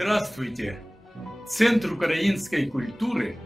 Здравствуйте! Центр украинской культуры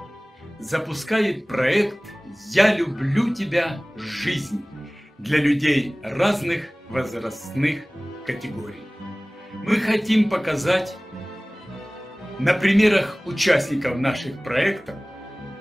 запускает проект «Я люблю тебя. Жизнь» для людей разных возрастных категорий. Мы хотим показать на примерах участников наших проектов,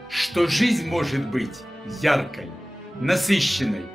что жизнь может быть яркой, насыщенной,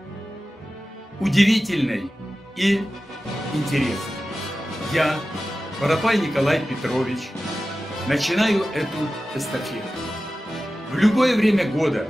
удивительной и интересной. Я, Воропай Николай Петрович, начинаю эту эстафету. В любое время года,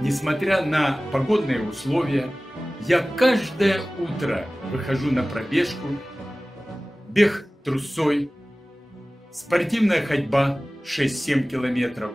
несмотря на погодные условия, я каждое утро выхожу на пробежку, бег трусой, спортивная ходьба 6-7 километров,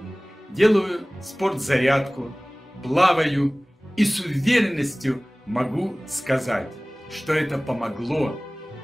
делаю спортзарядку, плаваю и с уверенностью могу сказать, что это помогло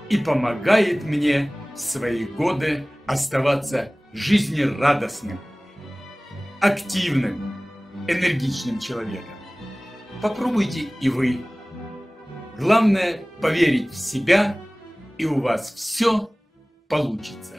и помогает мне свои годы оставаться жизнерадостным, активным, энергичным человеком. Попробуйте и вы. Главное поверить в себя, и у вас все получится.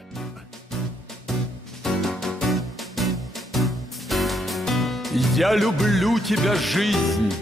Я люблю тебя, жизнь,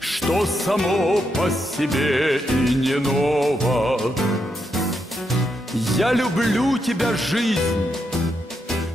что само по себе и не ново. Я люблю тебя, жизнь,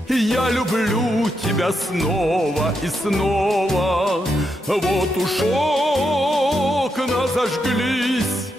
я люблю тебя снова и снова. Вот уж окна зажглись,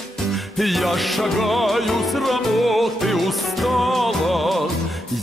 я шагаю с работы устала.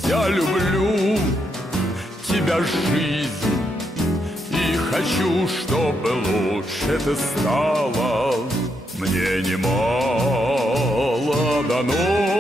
Я люблю тебя, жизнь, и хочу, чтобы лучше ты стала. Мне немало дано,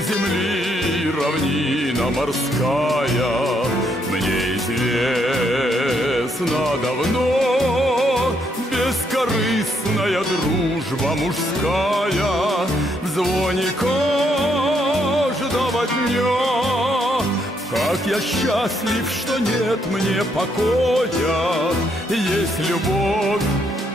земли, равнина морская. Мне известно давно, бескорыстная дружба мужская в звоне каждого дня. Как я счастлив, что нет мне покоя, есть любовь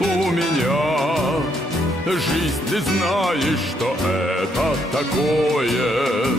у меня. Жизнь, ты знаешь, что это такое.